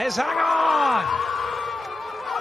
Has hung on.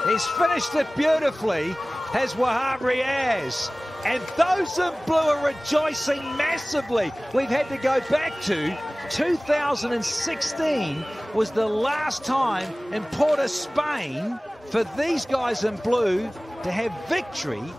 He's finished it beautifully. has Wahab Riaz. And those in blue are rejoicing massively. We've had to go back to 2016 was the last time in Port of Spain, for these guys in blue to have victory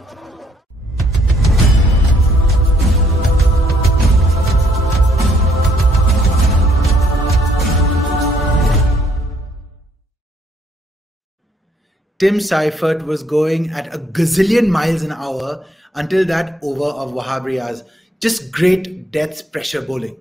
Tim Seifert was going at a gazillion miles an hour until that over of Wahab Riaz. Just great death pressure bowling.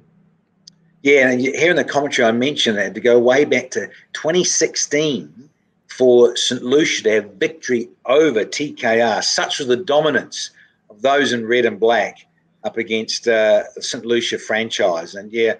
Yeah, and here in the commentary, I mentioned that to go way back to 2016 for St. Lucia to have victory over TKR. Such was the dominance of those in red and black up against uh, the St. Lucia franchise. And yeah,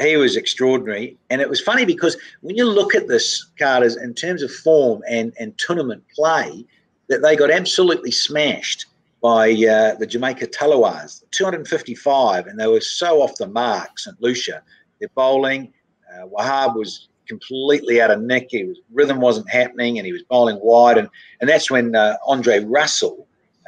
he was extraordinary. And it was funny because when you look at this, Carter's, in terms of form and, and tournament play, that they got absolutely smashed by uh, the Jamaica Tallawahs, 255, and they were so off the mark, St. Lucia. Their bowling, uh, Wahab was completely out of nick. He was, rhythm wasn't happening, and he was bowling wide. And, and that's when uh, Andre Russell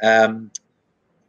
um,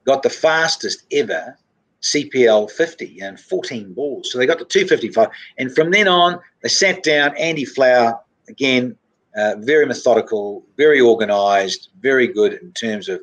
got the fastest ever CPL 50 and 14 balls. So they got to 255. And from then on, they sat down. Andy Flower, again, uh, very methodical, very organised, very good in terms of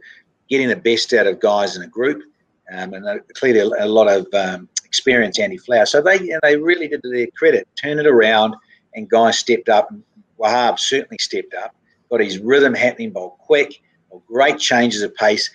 getting the best out of guys in a group. Um, and clearly a, a, lot of um, experience, Andy Flower. So they you know, they really did their credit, turn it around, and guys stepped up. Wahab certainly stepped up, got his rhythm happening, bowled quick, great changes of pace,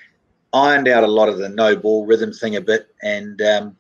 ironed out a lot of the no ball rhythm thing a bit and um,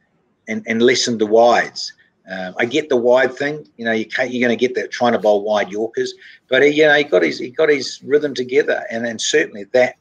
and, and lessened the wides. Um, I get the wide thing, you know, you can't, you're going to get that trying to bowl wide Yorkers, but he, you know, he got his he got his rhythm together, and and certainly that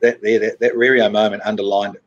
that there that, that Rario moment underlined it.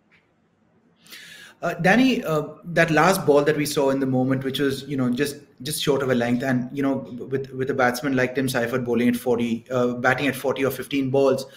Uh, Danny, uh, that last ball that we saw in the moment, which was you know just just short of a length, and you know with with a batsman like Tim Seifert bowling at forty, uh, batting at forty or fifteen balls,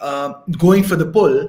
uh, going for the pull,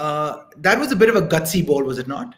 uh, that was a bit of a gutsy ball, was it not?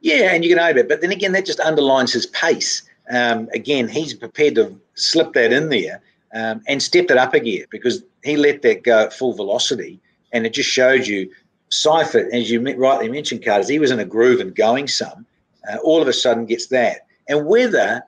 Yeah, and you can over it, but then again, that just underlines his pace. Um, again, he's prepared to slip that in there um, and stepped it up a gear because he let that go at full velocity, and it just showed you Seifert, as you rightly mentioned, Carter, he was in a groove and going some. Uh, all of a sudden, gets that, and whether,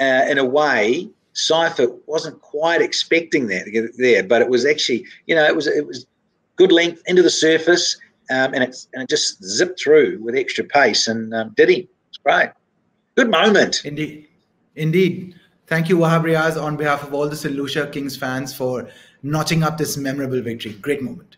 uh, in a way, Seifert wasn't quite expecting that there, but it was actually, you know, it was it was good length into the surface, um, and, it's, and it just zipped through with extra pace. And um, did he? It's great. Good moment. Indeed. Indeed. Thank you, Wahab Riaz, on behalf of all the St. Lucia Kings fans for notching up this memorable victory. Great moment.